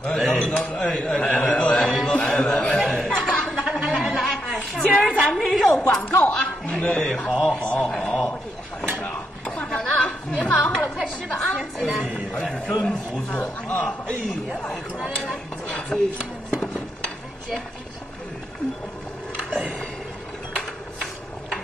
哎，等等等，哎哎，有一个，有一个，来来来，来来来来，今儿咱们这肉管够啊！哎，好好好，等着啊，别忙活了，快吃吧啊！哎，还是真不错啊！哎，来来来，姐，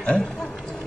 哎，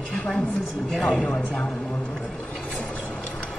吃管你自己，别老给我夹了，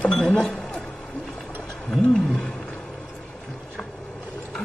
我你闻闻。嗯，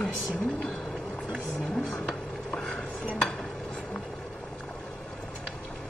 哎呀，行了，行行，先。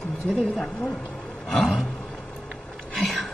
我觉得有点味儿。啊，哎呀，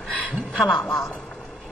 他姥姥，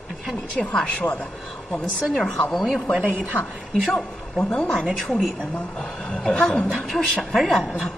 你看你这话说的，我们孙女好不容易回来一趟，你说我能买那处理的吗？把我们当成什么人了？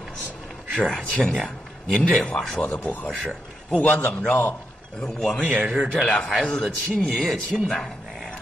是啊，亲家，您这话说的不合适。不管怎么着，呃我们也是这俩孩子的亲爷爷亲奶奶呀，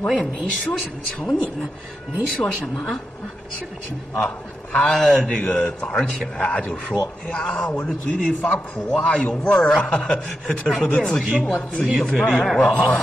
我也没说什么，瞅你们，没说什么啊啊，吃吧吃吧。啊，他这个早上起来啊，就说：“哎呀，我这嘴里发苦啊，有味儿啊。”他说他自己哎我我自己嘴里有味儿啊。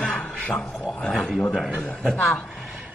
上火有点有点。啊，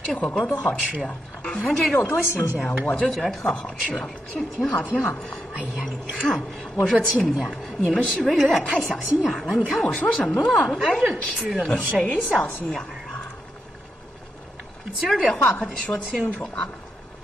这火锅多好吃啊！你看这肉多新鲜啊，我就觉得特好吃。是挺好，挺好。哎呀，你看，我说亲家，你们是不是有点太小心眼了？你看我说什么了？还是吃呢，谁小心眼儿今儿这话可得说清楚啊！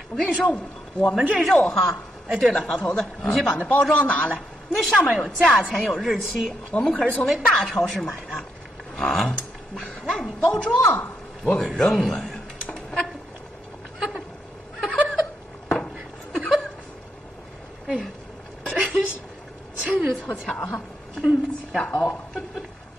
我跟你说，我们这肉哈，哎，对了，老头子，你去把那包装拿来，那上面有价钱，有日期，我们可是从那大超市买的。啊，拿来，你包装。我给扔了呀！哎呀，真是，真是凑巧啊、真巧。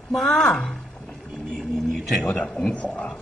妈，你你你你这有点拱火啊！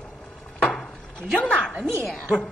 你扔哪儿了你？不是，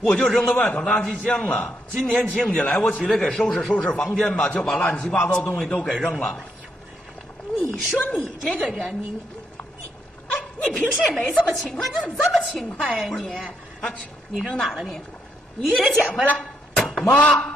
我就扔到外头垃圾箱了。今天亲家来，我起来给收拾收拾房间吧，就把乱七八糟东西都给扔了。你说你这个人，你你你，哎，你平时也没这么勤快，你怎么这么勤快呀、你？哎你扔哪儿了你？你给它捡回来。妈，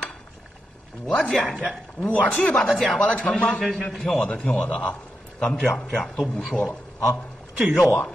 我捡去，我去把它捡回来成吗？行行行，听我的，听我的啊！咱们这样这样都不说了啊，这肉啊，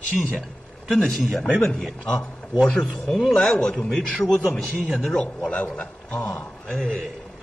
新鲜，真的新鲜，没问题啊！我是从来我就没吃过这么新鲜的肉，我来我来啊！哎，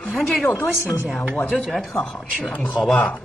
你看这肉多新鲜啊，我就觉得特好吃。嗯，好吧，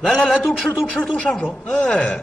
来来来，都吃都吃都上手，哎，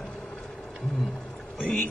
嗯，哎，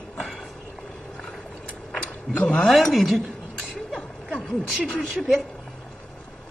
你干嘛呀？你这吃药干嘛？你吃吃吃，别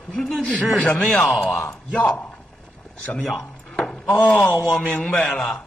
不是那这吃什么药啊？药，什么药？哦，我明白了。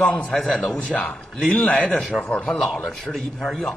刚才在楼下，临来的时候，他姥姥吃了一片药，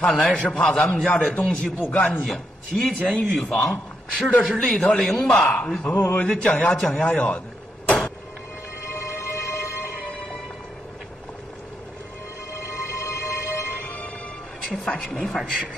看来是怕咱们家这东西不干净，提前预防，吃的是利特灵吧？不不不，这降压降压药。这饭是没法吃了，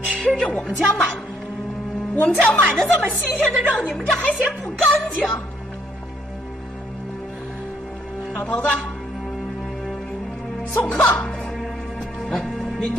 吃着我们家买，我们家买的这么新鲜的肉，你们这还嫌不干净？老头子，送客。哎，你，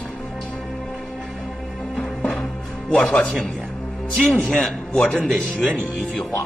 我说亲家，今天我真得学你一句话，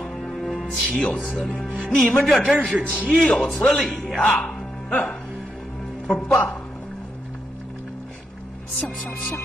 岂有此理！你们这真是岂有此理呀、哼！不是爸，笑笑笑。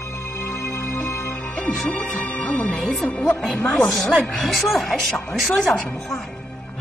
哎，你说我怎么了？我没怎么，我哎妈，我行了，您说的还少，人说叫什么话呀？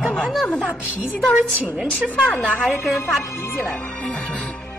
干嘛那么大脾气？倒是请人吃饭呢，还是跟人发脾气来了？哎呀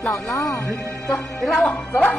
姥姥，走，别拦我，走了。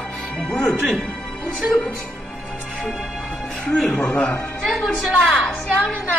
不是这不吃就不吃。吃吃一口饭。真不吃了，香着呢。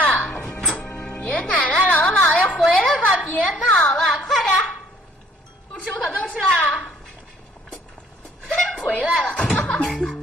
爷爷奶奶、姥姥姥爷回来吧，别闹了，快点！不吃我可都吃了。嘿，回来了。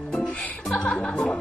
我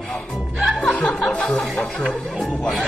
吃，我吃，我不管他，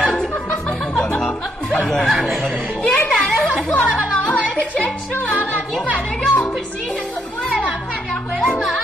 我不管他，他愿意走他就走。爷爷奶奶可做了吧，姥姥姥爷他全吃完了。你买的肉可新鲜可贵了，快点回来吧啊！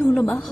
救了吗？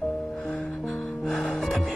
谭平，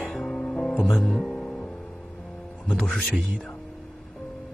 我们我们都是学医的，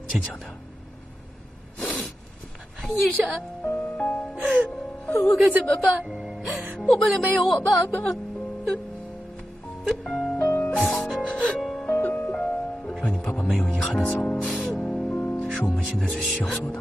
坚强点。医生，我该怎么办？我不能没有我爸爸。让你爸爸没有遗憾的走，是我们现在最需要做的。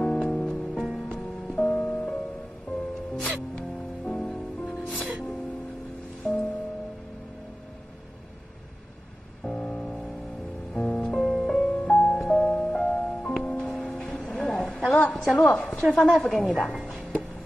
这是方大夫给你的。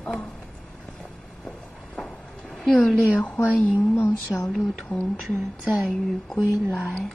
哦。热烈欢迎孟小璐同志再遇归来。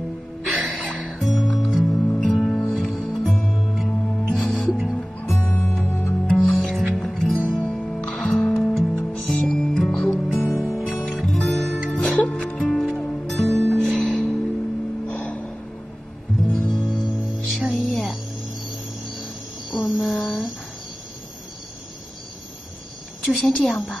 就先这样吧，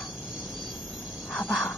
好不好？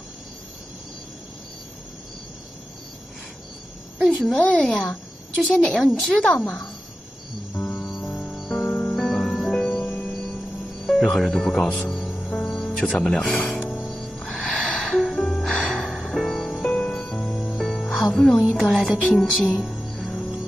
摁什么摁呀？就先哪样，你知道吗？任何人都不告诉，就咱们两个。好不容易得来的平静，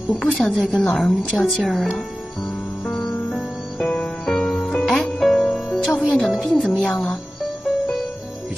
我不想再跟老人们较劲儿了。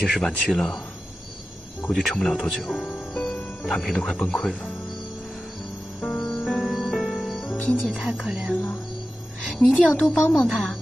已经是晚期了，估计撑不了多久。谭平都快崩溃了。萍姐太可怜了，你一定要多帮帮她。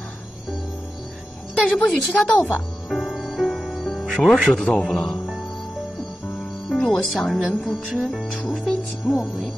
但是不许吃她豆腐。什么时候吃的豆腐了？若想人不知，除非己莫为。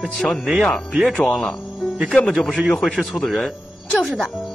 那瞧你那样，别装了，你根本就不是一个会吃醋的人。就是的。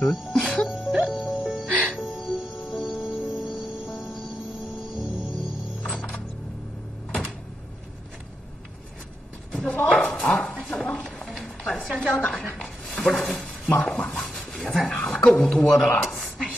嗯。小鹏啊，小鹏，把香蕉拿上。不是，妈妈妈，别再拿了，够多的了。哎呀，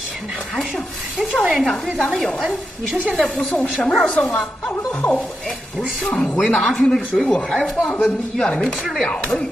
拿上！人赵院长对咱们有恩，你说现在不送，什么时候送啊？到时候都后悔。不是上回拿去那个水果还放在医院里没吃了呢，你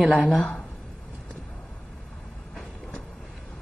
你来了。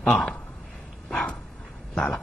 啊，啊，来了。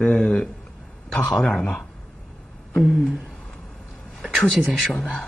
呃，他好点了吗？嗯，出去再说吧。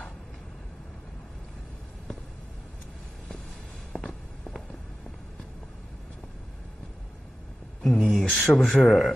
你是不是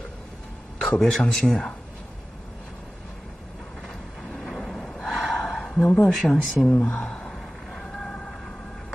特别伤心啊？能不伤心吗？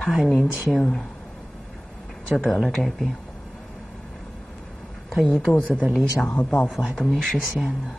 他还年轻，就得了这病。他一肚子的理想和抱负还都没实现呢，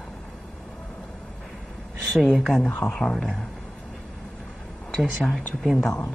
事业干得好好的，这下就病倒了。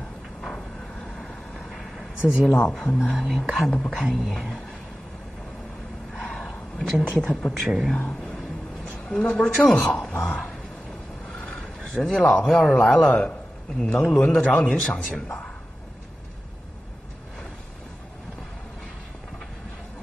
自己老婆呢，连看都不看一眼。我真替他不值啊！那不是正好吗？人家老婆要是来了，能轮得着您伤心吧？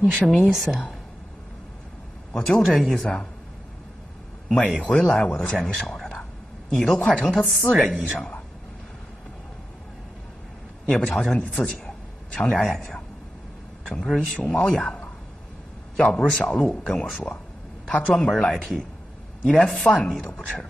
你什么意思？啊我就这意思啊。每回来我都见你守着他，你都快成他私人医生了。你也不瞧瞧你自己，抢俩眼睛，整个一熊猫眼了。要不是小鹿跟我说，他专门来替，你连饭你都不吃了。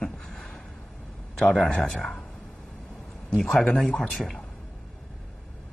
哼，照这样下去啊，你快跟他一块去了。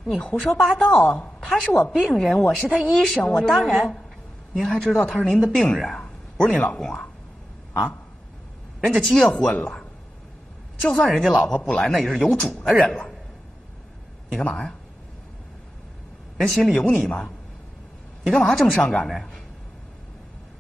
你胡说八道！他是我病人，我是他医生，我当然。您还知道他是您的病人，不是您老公啊？啊？人家结婚了，就算人家老婆不来，那也是有主的人了。你干嘛呀？人心里有你吗？你干嘛这么伤感呢？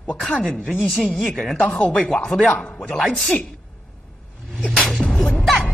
我看见你这一心一意给人当后辈寡妇的样子，我就来气。你混蛋！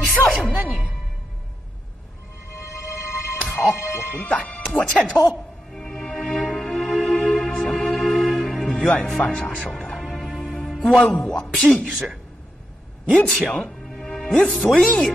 你说什么呢你？混蛋，我欠抽。行，你愿意犯啥守着他，关我屁事。您请，您随意，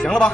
行了吧？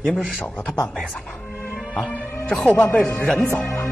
您不是守了他半辈子吗？啊，这后半辈子人走了，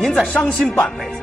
您再伤心半辈子，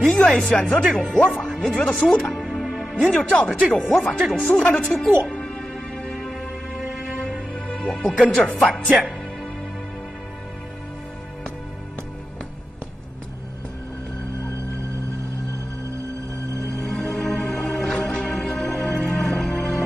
您愿意选择这种活法，您觉得舒坦，您就照着这种活法、这种舒坦的去过。我不跟这儿犯贱。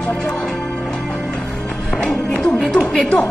小周，哎，你别动，别动，别动！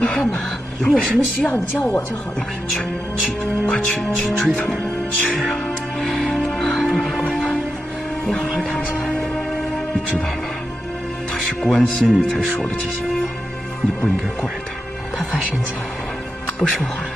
你干嘛？你有什么需要，你叫我就好了。去去，快去去追他们，去啊！你别管他，你好好躺下。你知道吗？他是关心你才说的这些话，你不应该怪他。他发神经，不说话了。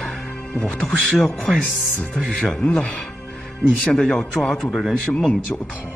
我都是要快死的人了，你现在要抓住的人是孟九童。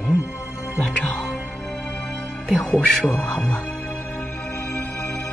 老赵，别胡说好吗？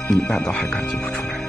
你难道还感觉不出来？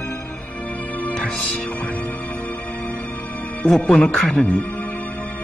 他喜欢你，我不能看着你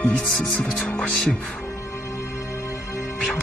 一次次的错过幸福，不要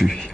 去！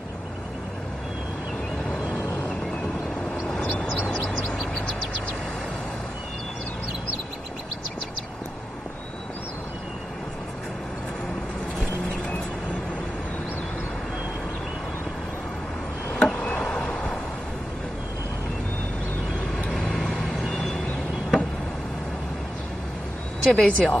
这杯酒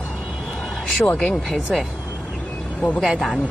是我给你赔罪，我不该打你。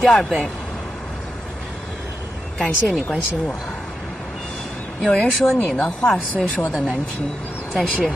第二杯，感谢你关心我。有人说你呢，话虽说的难听，但是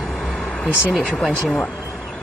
你心里是关心我。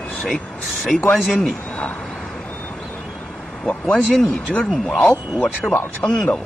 谁谁关心你啊？我关心你这个母老虎，我吃饱撑的我。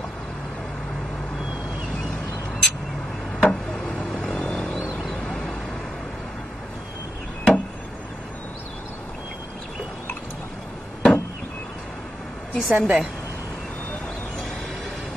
第三杯，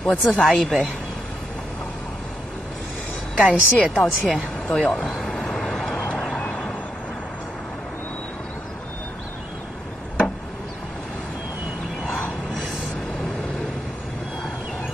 我自罚一杯，感谢、道歉都有了。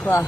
喝。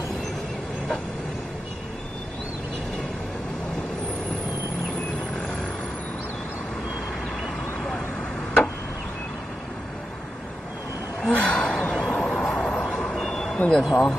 孟九头，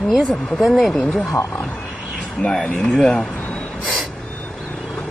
你怎么不跟那邻居好啊？哪邻居啊？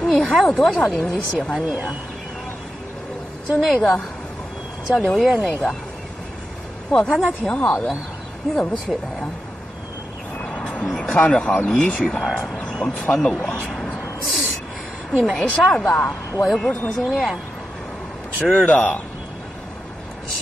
你还有多少邻居喜欢你啊？就那个叫刘月那个，我看他挺好的，你怎么不娶她呀？你看着好，你娶她呀？甭撺掇我。你没事儿吧？我又不是同性恋。知道。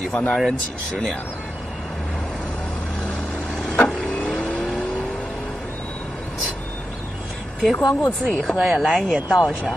喜欢男人几十年了，别光顾自己喝呀，来也倒上。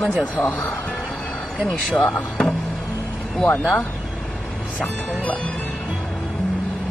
孟九头，跟你说啊，我呢，想通了，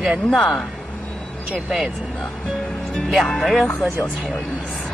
人呢，这辈子呢，两个人喝酒才有意思。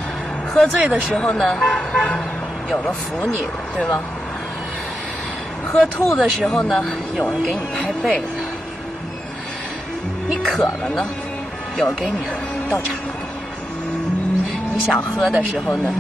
喝醉的时候呢，有个扶你的，对吧？喝吐的时候呢，有人给你拍背的。你渴了呢，有人给你倒茶的。你想喝的时候呢，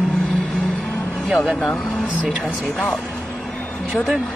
有个能随传随到的。你说对吗？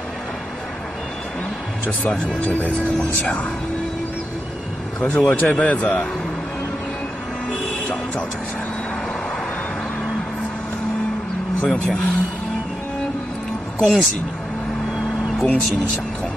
这算是我这辈子的梦想。可是我这辈子找不着这人。何永平，恭喜你，恭喜你想通了。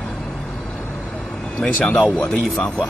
没想到我的一番话，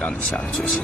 让你下了决心。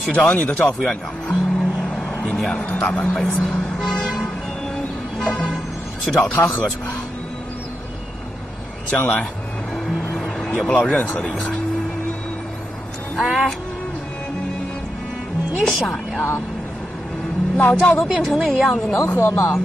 去找你的赵副院长吧，你念了他大半辈子了。去找他喝去吧，将来也不落任何的遗憾。哎，你傻呀！老赵都病成那个样子，能喝吗？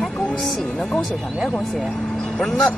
还恭喜呢？恭喜什么呀？恭喜！不是那，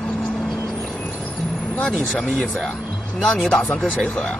那你什么意思呀？那你打算跟谁喝呀？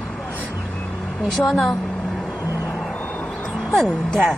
你说呢？笨蛋！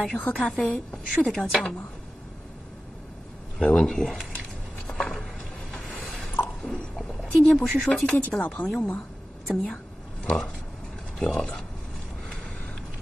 晚上喝咖啡睡得着觉吗？没问题。今天不是说去见几个老朋友吗？怎么样？啊，挺好的。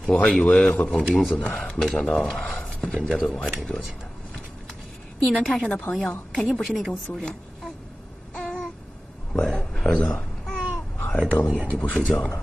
我还以为会碰钉子呢，没想到人家对我还挺热情的。你能看上的朋友肯定不是那种俗人。喂，儿子，还瞪着眼睛不睡觉呢？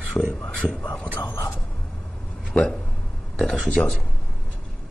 睡吧，睡吧，不早了。喂，带他睡觉去。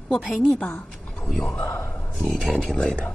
我陪你吧。不用了，你一天也挺累的，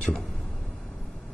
去吧。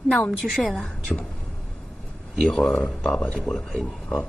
那我们去睡了。去吧，一会儿爸爸就过来陪你啊。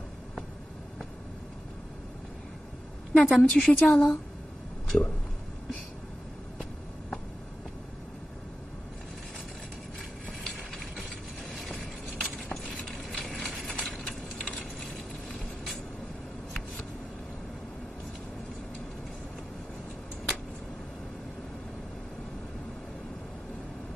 那咱们去睡觉喽。去吧。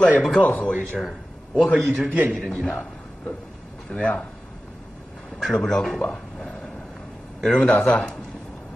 出来也不告诉我一声，我可一直惦记着你呢。怎么样？吃了不少苦吧？有什么打算？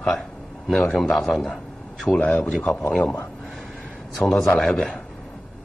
嗨，能有什么打算呢？出来不就靠朋友吗？从头再来呗。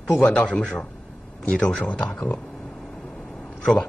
不管到什么时候，你都是我大哥。说吧，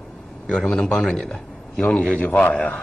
有什么能帮着你的？有你这句话呀，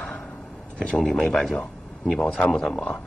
这兄弟没白交。你帮我参谋参谋啊！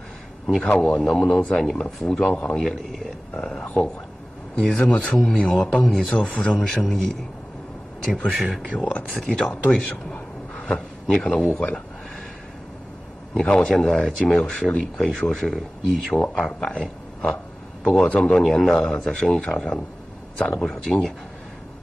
你看我能不能在你们服装行业里呃混混？你这么聪明，我帮你做服装生意，这不是给我自己找对手吗？哼，你可能误会了。你看我现在既没有实力，可以说是一穷二白啊。不过这么多年呢，在生意场上攒了不少经验。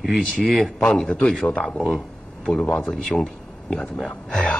与其帮你的对手打工，不如帮自己兄弟。你看怎么样？哎呀，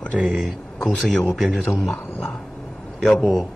我这公司业务编制都满了，要不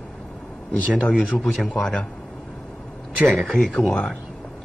你先到运输部先挂着，这样也可以跟我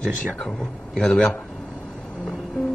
认识一下客户。你看怎么样？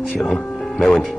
行，没问题。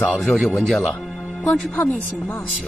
我洗澡的时候就闻见了。光吃泡面行吗？行。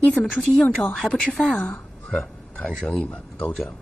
你怎么出去应酬还不吃饭啊？哼，谈生意嘛，都这样。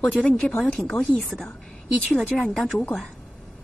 我觉得你这朋友挺够意思的，一去了就让你当主管。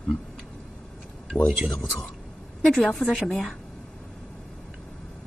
嗯我也觉得不错。那主要负责什么呀？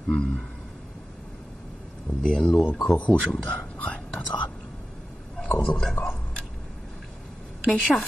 嗯，联络客户什么的，嗨，打杂，工资不太高。没事儿，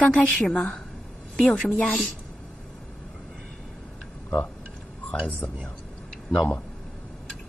刚开始嘛，别有什么压力。啊，孩子怎么样？闹吗？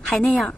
还那样，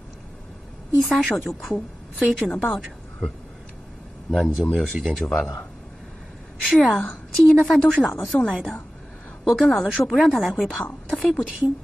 一撒手就哭，所以只能抱着。哼那你就没有时间吃饭了？是啊，今年的饭都是姥姥送来的。我跟姥姥说不让他来回跑，他非不听。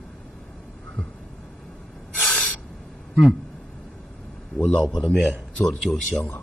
嗯，我老婆的面做的就是香啊。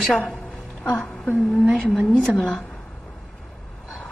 有事儿？啊，嗯，没什么。你怎么了？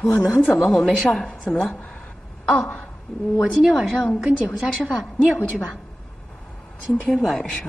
我能怎么？我没事儿。怎么了？哦，我今天晚上跟姐回家吃饭，你也回去吧。今天晚上，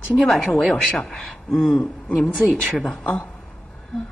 今天晚上我有事儿。嗯，你们自己吃吧啊。嗯。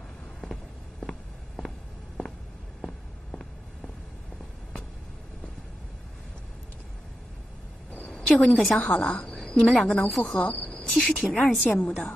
这回你可想好了，你们两个能复合，其实挺让人羡慕的，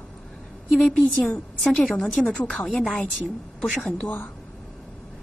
因为毕竟像这种能经得住考验的爱情不是很多。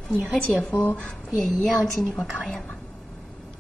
你和姐夫不也一样经历过考验吗？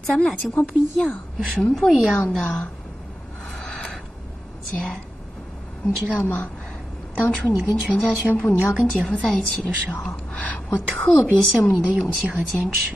咱们俩情况不一样，有什么不一样的？姐，你知道吗？当初你跟全家宣布你要跟姐夫在一起的时候，我特别羡慕你的勇气和坚持。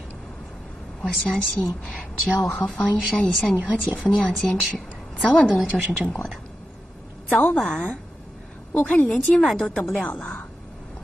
我相信，只要我和方一山也像你和姐夫那样坚持，早晚都能修成正果的。早晚？我看你连今晚都等不了了。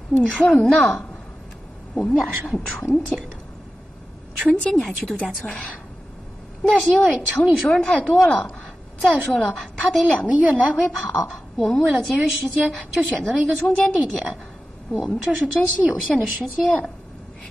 你说什么呢？我们俩是很纯洁的。纯洁你还去度假村？那是因为城里熟人太多了。再说了，他得两个医院来回跑，我们为了节约时间，就选择了一个中间地点。我们这是珍惜有限的时间。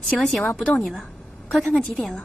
行了行了，不逗你了，快看看几点了。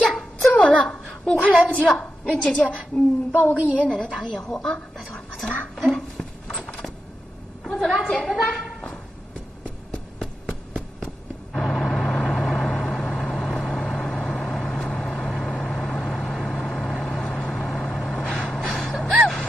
呀，这么晚了，我快来不及了。那姐姐，你帮我跟爷爷奶奶打个掩护啊！拜托了，我走了，走了，姐，拜拜。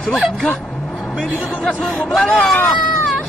小鹿，你看，美丽的度假村，我们来了！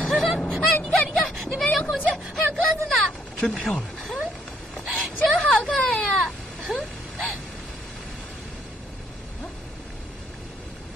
哎，你看，你看，里面有孔雀，还有鸽子呢，真漂亮，真好看呀！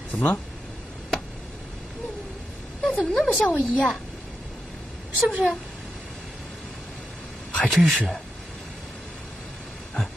怎么了？那怎么那么像我姨？是不是？还真是。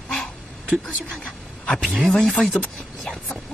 哎，这快去看看。哎，别，万一发现怎么？哎呀，走啊！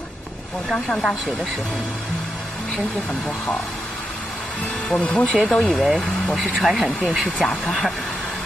我刚上大学的时候，身体很不好，我们同学都以为我是传染病，是甲肝，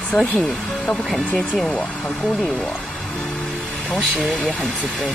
所以都不肯接近我，很孤立我，同时也很自卑。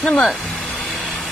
那么，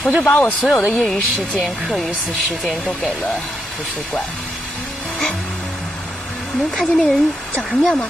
我就把我所有的业余时间、课余时时间都给了图书馆。哎，你能看见那个人长什么样吗？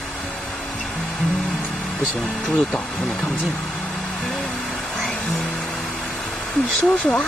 不行，猪就倒着呢，看不见。哎你说说啊，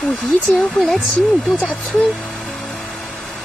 我姨竟然会来情侣度假村？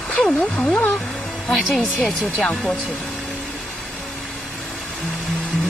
她有男朋友了？哎，这一切就这样过去了。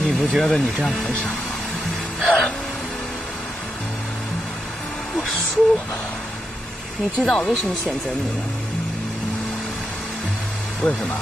你不觉得你这样很傻我输了。你知道我为什么选择你吗？为什么？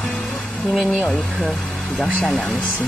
因为你有一颗比较善良的心。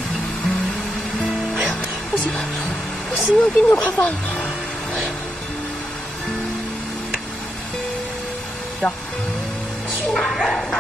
哎呀，不行了，我心脏病都快犯了。走。去哪儿啊？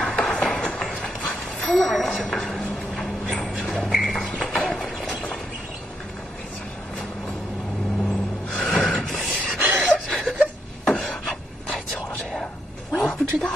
藏哪儿啊？太巧了，这样。我也不知道啊。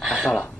啊，到了。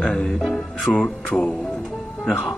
呃，叔主任好。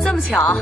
这么巧？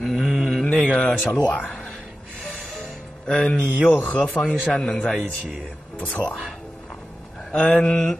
嗯，那个小鹿啊，呃，你又和方一山能在一起，不错啊。嗯，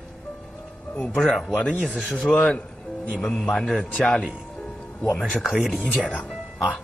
不是我的意思是说，你们瞒着家里，我们是可以理解的啊。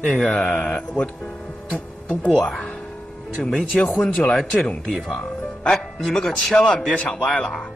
那个我不不过啊，这没结婚就来这种地方，哎，你们可千万别想歪了啊！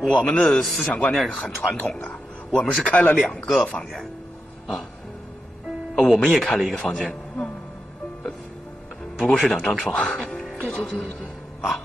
我们的思想观念是很传统的，我们是开了两个房间。啊，我们也开了一个房间，不过是两张床。对对对对对。啊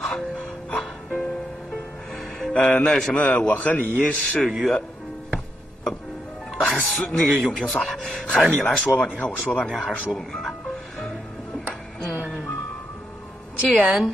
啊，呃，那什么，我和你是约，算那个永平算了，还是你来说吧。你看我说半天还是说不明白。嗯，既然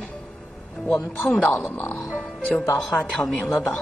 我们碰到了嘛，就把话挑明了吧。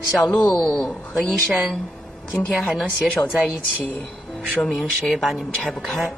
小陆和依山今天还能携手在一起，说明谁也把你们拆不开。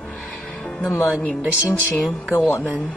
那么你们的心情跟我们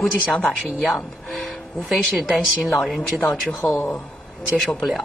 估计想法是一样的，无非是担心老人知道之后接受不了，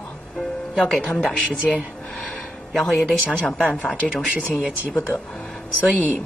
要给他们点时间，然后也得想想办法。这种事情也急不得，所以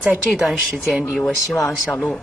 在这段时间里，我希望小陆，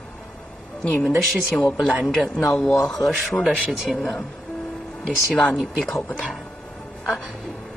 你们的事情我不拦着，那我和叔的事情呢，也希望你闭口不谈。啊，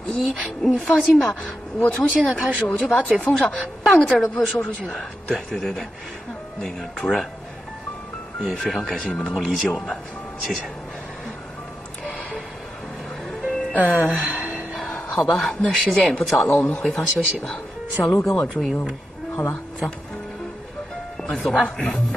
姨，你放心吧，我从现在开始我就把嘴封上，半个字儿都不会说出去的。对对对对，那个主任，也非常感谢你们能够理解我们，谢谢。嗯、好吧，那时间也不早了，我们回房休息吧。小陆跟我住一个屋，好吧？走。那走吧。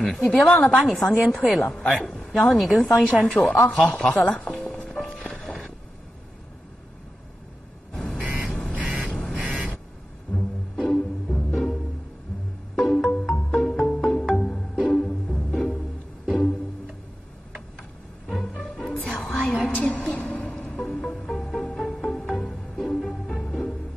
嗯，你别忘了把你房间退了，哎，然后你跟方一山住啊。好好走了。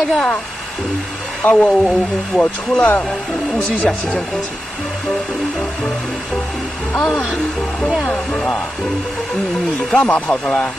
在这儿啊？啊，我我我我出来呼吸一下新鲜空气。啊，这样，啊，你你干嘛跑出来？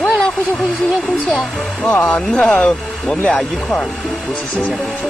我也来呼吸呼吸新鲜空气。啊，那我们俩一块儿呼吸新鲜空气。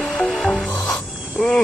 嗯，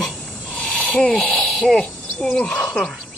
好好好。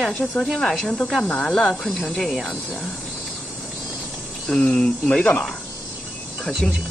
呀，这昨天晚上都干嘛了？困成这个样子。嗯，没干嘛，看星星。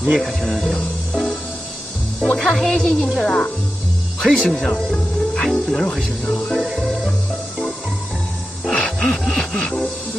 你也看星星去了？我看黑猩猩去了。黑猩猩？哎，这哪有黑猩猩啊？嗯。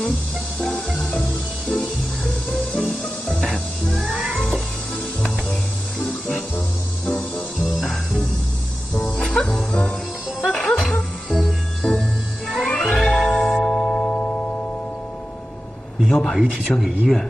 你要把遗体捐给医院？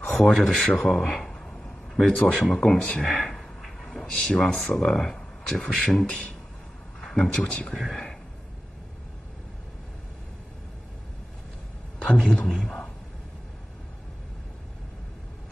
活着的时候没做什么贡献，希望死了这副身体能救几个人。谭平同意吗？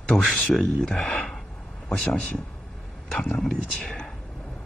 都是学医的，我相信他能理解。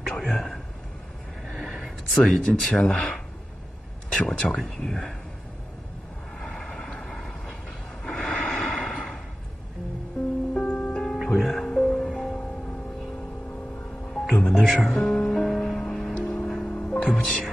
赵渊，字已经签了，替我交给医院。远，论文的事儿，对不起，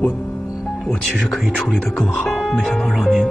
我我其实可以处理的更好，没想到让您。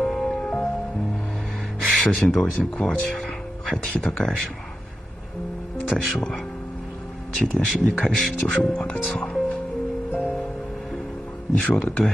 事情都已经过去了，还提它干什么？再说了，这件事一开始就是我的错。你说的对，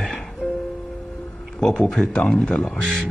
我不配当你的老师。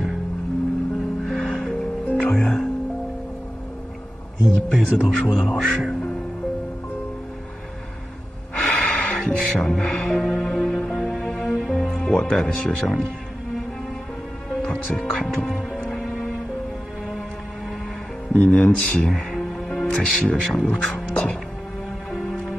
你一辈子都是我的老师。一山呐，我带的学生里，我最看重你。你年轻，在事业上有闯劲，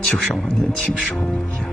就像我年轻时候一样。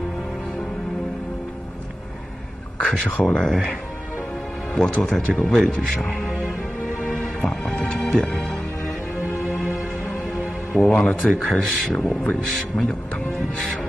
可是后来，我坐在这个位置上，慢慢的就变了。我忘了最开始我为什么要当医生。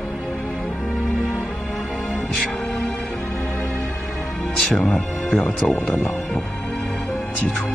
医生，千万不要走我的老路，记住，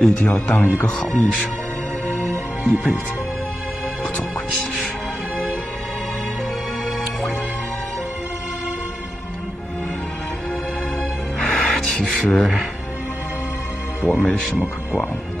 一定要当一个好医生，一辈子不做亏心事。会的。其实我没什么可挂念的，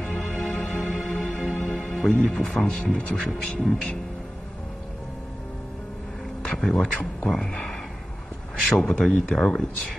唯一不放心的就是萍萍。她被我宠惯了，受不得一点委屈，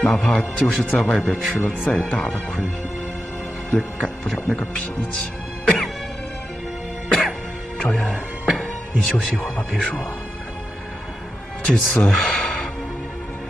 哪怕就是在外边吃了再大的亏，也改不了那个脾气。赵源，你休息一会儿吧，别说了。这次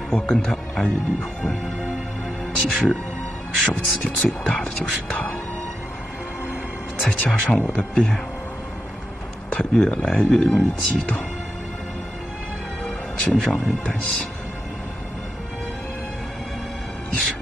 我跟他阿姨离婚，其实受刺激最大的就是他，再加上我的病，他越来越容易激动，真让人担心。医生，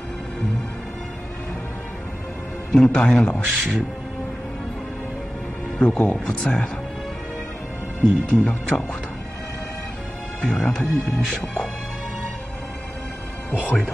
能答应老师，如果我不在了，你一定要照顾他，不要让他一个人受苦。我会的，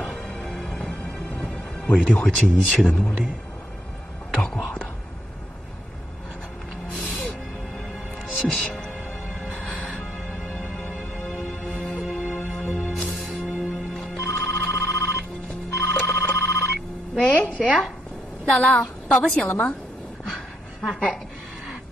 我一定会尽一切的努力照顾好谢谢。喂，谁呀、姥姥，宝宝醒了吗？嗨，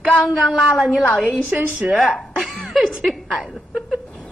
刚刚拉了你姥爷一身屎，这孩子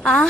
啊，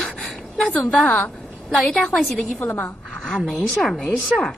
那怎么办啊？姥爷带换洗的衣服了吗？啊，没事儿没事儿，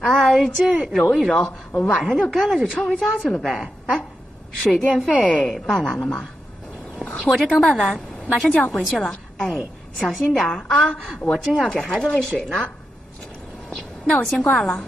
啊，这揉一揉，晚上就干了，就穿回家去了呗。哎，水电费办完了吗？我这刚办完，马上就要回去了。哎，小心点儿啊，我正要给孩子喂水呢。那我先挂了。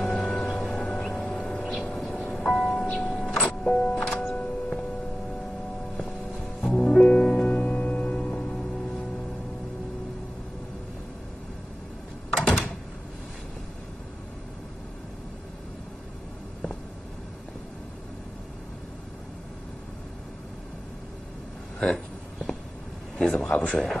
睡啊？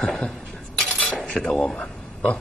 是等我吗？啊？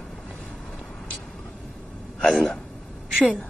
孩子呢？睡了。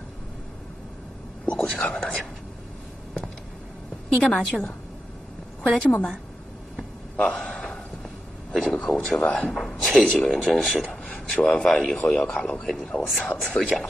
我过去看看他去。你干嘛去了？回来这么晚？啊，陪几个客户吃饭，这几个人真是的，吃完饭以后要卡拉 OK，你看我嗓子都哑了。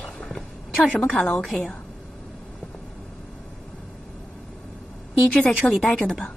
唱什么卡拉 OK 呀、你一直在车里待着呢吧？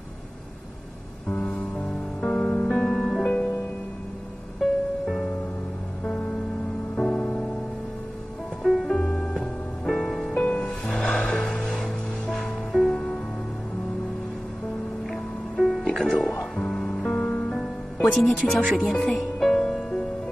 今天去交水电费，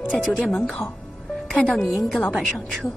在酒店门口看到你迎一个老板上车，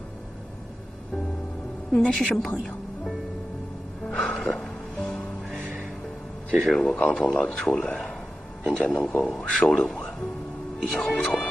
你那是什么朋友？其实我刚从牢里出来，人家能够收留我，已经很不错了。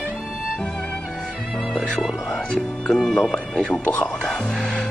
再说了，这跟老板也没什么不好的，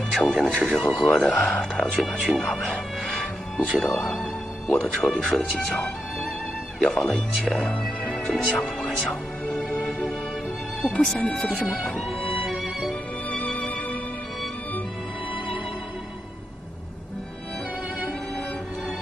成天的吃吃喝喝的，他要去哪去哪呗。你知道，我在车里睡了几觉，要放在以前，真的想都不敢想。我不想你做的这么苦。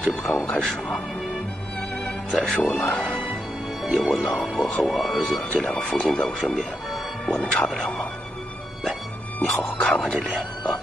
这不刚刚开始吗？再说了，有我老婆和我儿子这两个父亲在我身边，我能差得了吗？来，你好好看看这脸啊，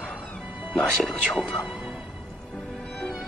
哪写了个穷字？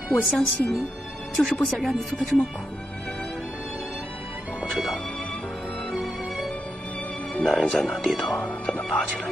我相信你，就是不想让你做的这么苦。男人在哪跌倒，在哪爬起来，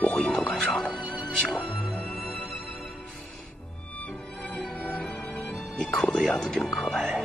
我会迎头赶上的，行吗？你哭的样子真可爱。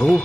嗯。小鹿，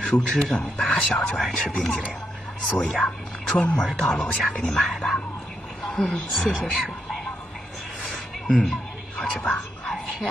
叔知道你打小就爱吃冰激凌，所以啊，专门到楼下给你买的。嗯，谢谢叔。嗯，好吃吧？好吃。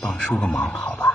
帮叔个忙，好吧？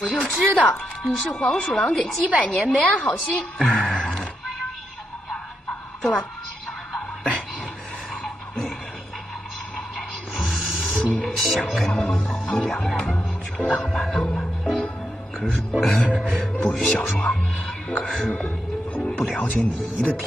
我就知道你是黄鼠狼给鸡拜年，没安好心。浪漫浪漫，可是 不许笑说啊！可是不了解你姨的底，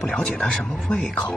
不了解她什么胃口，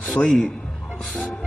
所以，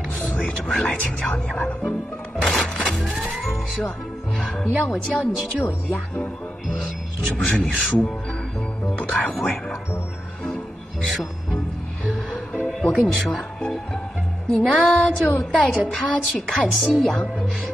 所以这不是来请教你来了吗？叔，你让我教你去追我姨呀？这不是你叔不太会吗？叔，我跟你说啊，你呢就带着他去看夕阳，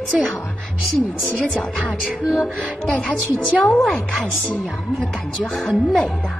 最好啊是你骑着脚踏车带他去郊外看夕阳，那个感觉很美的。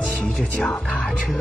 骑着脚踏车，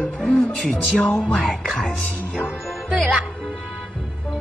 去郊外看夕阳，对了，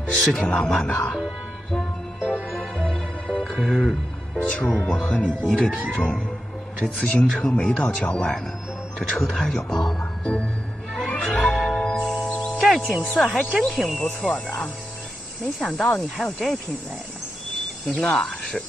是挺浪漫的哈。可是，就是我和你姨这体重，这自行车没到郊外呢，这车胎就爆了。这儿景色还真挺不错的啊，没想到你还有这品味呢。那是，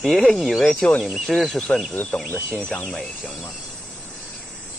别以为就你们知识分子懂得欣赏美，行吗？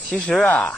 其实啊，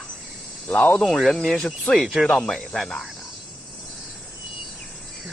劳动人民是最知道美在哪儿的。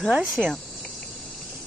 德行，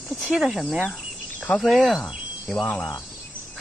这沏的什么呀？咖啡啊，你忘了？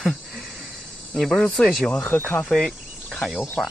哼，你不是最喜欢喝咖啡、看油画？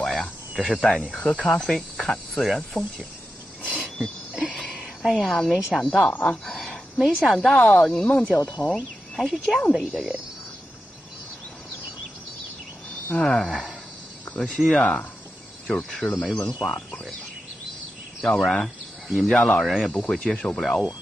我呀，这是带你喝咖啡、看自然风景。哎呀，没想到啊，没想到你孟九童还是这样的一个人。哎，可惜呀、就是吃了没文化的亏了。要不然，你们家老人也不会接受不了我。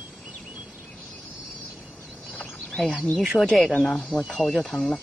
哎呀，你一说这个呢，我头就疼了。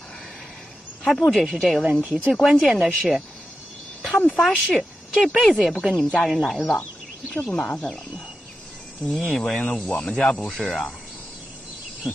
还不只是这个问题，最关键的是，他们发誓这辈子也不跟你们家人来往，这不麻烦了吗？你以为呢？我们家不是啊？哼，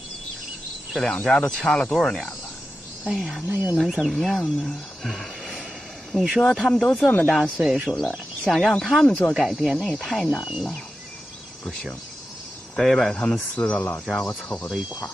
这两家都掐了多少年了？哎呀，那又能怎么样呢？你说他们都这么大岁数了，想让他们做改变，那也太难了。不行，得把他们四个老家伙凑合到一块儿，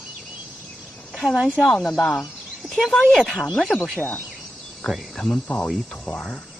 开玩笑呢吧？天方夜谭吗？这不是？给他们抱一团儿，对，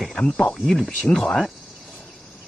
给他们报一旅行团。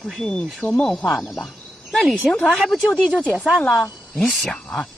不是你说梦话呢吧？那旅行团还不就地就解散了？你想啊，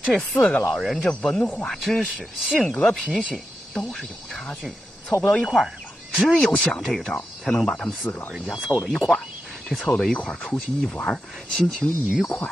这四个老人这文化知识、性格脾气都是有差距的，凑不到一块儿是吧？只有想这个招，才能把他们四个老人家凑到一块儿。这凑到一块儿出去一玩，心情一愉快，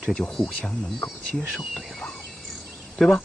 这就互相能够接受对方，对吧？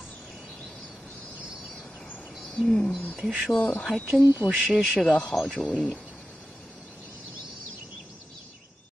嗯，别说，还真不失是个好主意。